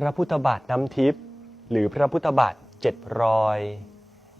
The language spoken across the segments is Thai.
พระพุทธบาทน้ำทิพย์หรือพระพุทธบาทเจ็ดรอย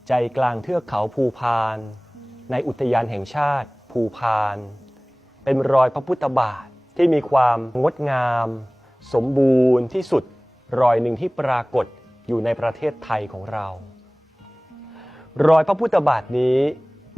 ใจกลางเทือกเขาภูพาน ในอุทยานแห่งชาติภูพาน เป็นรอยพระพุทธบาทที่มีความงดงาม สมบูรณ์ที่สุดรอยหนึ่งที่ปรากฏอยู่ในประเทศไทยของเรา รอยพระพุทธบาทนี้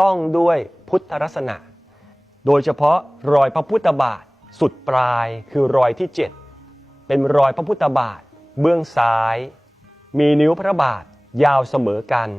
ต้องด้วยพุทธลักษณะ โดยเฉพาะรอยพระพุทธบาทสุดปลายคือรอยที่ 7 เป็นรอยพระพุทธบาท เบื้องซ้าย มีนิ้วพระบาทยาวเสมอกัน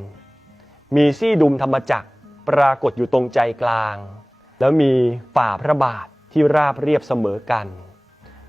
มีซี่ดุมธรรมจักรปรากฏอยู่ตรงใจกลาง แล้วมีฝ่าพระบาทที่ราบเรียบเสมอกัน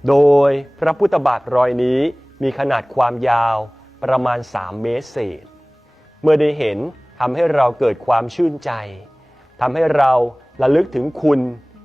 โดยพระพุทธบาทรอยนี้มีขนาดความยาวประมาณ 3 เมตรเศษ เมื่อได้เห็นทำให้เราเกิดความชื่นใจทำให้เราระลึกถึงคุณ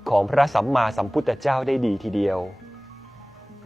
ของพระสัมมาสัมพุทธเจ้าได้ดีทีเดียว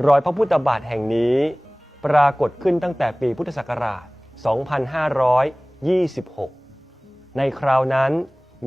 รอยพระพุทธบาทแห่งนี้ ปรากฏขึ้นตั้งแต่ปีพุทธศักราช 2526 ในคราวนั้น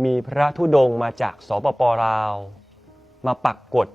มีพระธุดงมาจากสปปลาว มาปักกฎ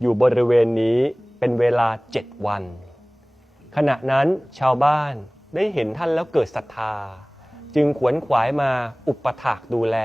อยู่บริเวณนี้เป็นเวลาเจ็ดวัน ขณะนั้นชาวบ้านได้เห็นท่านแล้วเกิดศรัทธา จึงขวนขวายมาอุปถากดูแล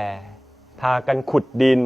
พากันขุดดิน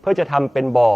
เพื่อจะทำเป็นบ่อ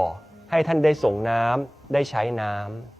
ให้ท่านได้ส่งน้ำได้ใช้น้ำ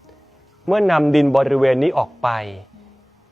เมื่อนำดินบริเวณนี้ออกไป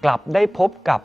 กลับได้พบกับ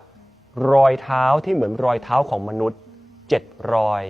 รอยเท้าที่เหมือนรอยเท้าของมนุษย์เจ็ดรอย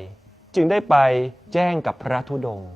จึงได้ไปแจ้งกับพระธุดงค์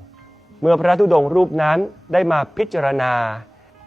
เมื่อพระธุดงค์รูปนั้นได้มาพิจารณา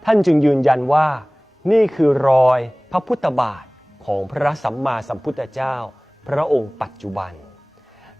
ท่านจึงยืนยันว่า นี่คือรอยพระพุทธบาทของพระสัมมาสัมพุทธเจ้า พระองค์ปัจจุบัน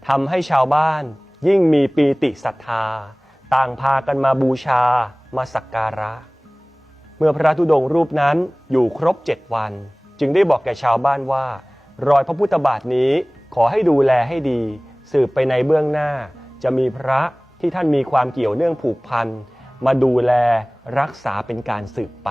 ทำให้ชาวบ้านยิ่งมีปีติศรัทธา ต่างพากันมาบูชามาสักการะ เมื่อพระธุดงค์รูปนั้นอยู่ครบเจ็ดวัน จึงได้บอกแก่ชาวบ้านว่า รอยพระพุทธบาทนี้ขอให้ดูแลให้ดี สืบไปในเบื้องหน้า จะมีพระที่ท่านมีความเกี่ยวเนื่องผูกพันมาดูแลรักษาเป็นการสืบไป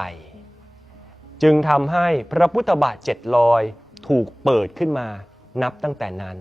จึงทำให้พระพุทธบาทเจ็ดรอยถูกเปิดขึ้นมานับตั้งแต่นั้น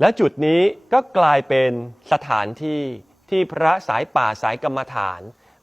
และจุดนี้ก็กลายเป็นสถานที่ที่พระสายป่าสายกรรมฐาน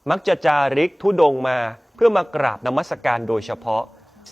มักจะจาริกทุดงมาเพื่อมากราบนมัสการโดยเฉพาะ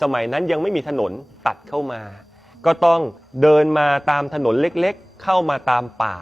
สมัยนั้นยังไม่มีถนนตัดเข้ามา ก็ต้องเดินมาตามถนนเล็กๆ เข้ามาตามป่า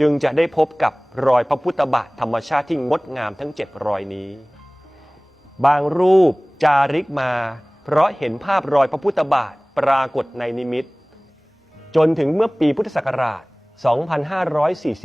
จึงจะได้พบกับรอยพระพุทธบาทธรรมชาติที่งดงามทั้งเจ็ดรอยนี้ บางรูปจาริกมา เพราะเห็นภาพรอยพระพุทธบาทปรากฏในนิมิต จนถึงเมื่อปีพุทธศักราช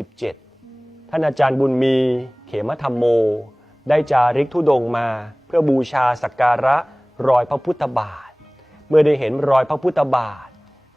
2547 ท่านอาจารย์บุญมี เขมธรรมโม ได้จาริกธุดงมา เพื่อบูชาสักการะรอยพระพุทธบาท เมื่อได้เห็นรอยพระพุทธบาท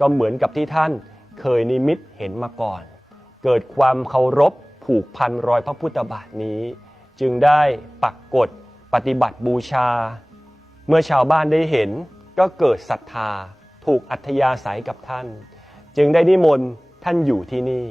ก็เหมือนกับที่ท่านเคยนิมิตเห็นมาก่อน เกิดความเคารพผูกพันรอยพระพุทธบาทนี้ จึงได้ปักกฎปฏิบัติบูชา เมื่อชาวบ้านได้เห็นก็เกิดศรัทธา ถูกอัธยาศัยกับท่าน จึงได้นิมนต์ท่านอยู่ที่นี่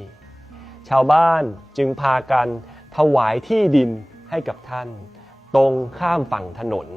ชาวบ้านจึงพากันถวายที่ดิน ให้กับท่าน ตรงข้ามฝั่งถนน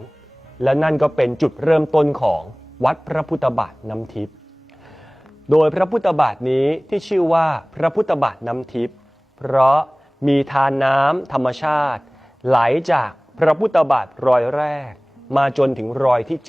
และนั่นก็เป็นจุดเริ่มต้นของวัดพระพุทธบาทน้ำทิพย์โดยพระพุทธบาทนี้ที่ชื่อว่าพระพุทธบาทน้ำทิพย์เพราะมีทานน้ำธรรมชาติ ไหลจากพระพุทธบาทรอยแรก มาจนถึงรอยที่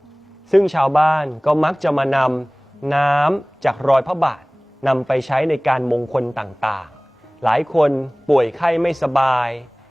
7 ซึ่งชาวบ้านก็มักจะมานำน้ำจากรอยพระบาทนำไปใช้ในการมงคลต่างๆ หลายคนป่วยไข้ไม่สบาย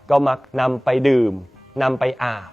ก็มักนำไปดื่มนำไปอาบ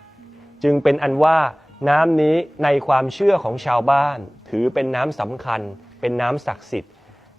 จึงเป็นอันว่าน้ำนี้ในความเชื่อของชาวบ้าน ถือเป็นน้ำสำคัญ เป็นน้ำศักดิ์สิทธิ์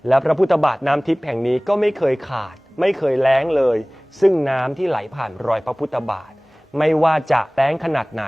และพระพุทธบาทน้ำทิพย์แห่งนี้ก็ไม่เคยขาด ไม่เคยแล้งเลย ซึ่งน้ำที่ไหลผ่านรอยพระพุทธบาท ไม่ว่าจะแล้งขนาดไหน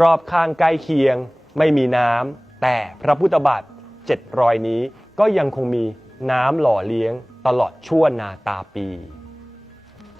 รอบข้างใกล้เคียง ไม่มีน้ำแต่พระพุทธบาทเจ็ดรอยนี้ก็ยังคงมีน้ำหล่อเลี้ยงตลอดชั่วนาตาปี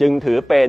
จึงถือเป็น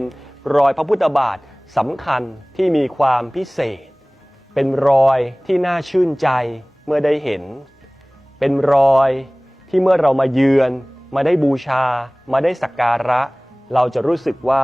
รอยพระพุทธบาทสำคัญที่มีความพิเศษ เป็นรอยที่น่าชื่นใจเมื่อได้เห็น เป็นรอยที่เมื่อเรามาเยือน มาได้บูชา มาได้สักการะ เราจะรู้สึกว่า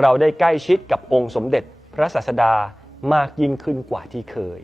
เราได้ใกล้ชิดกับองค์สมเด็จพระศาสดามากยิ่งขึ้นกว่าที่เคย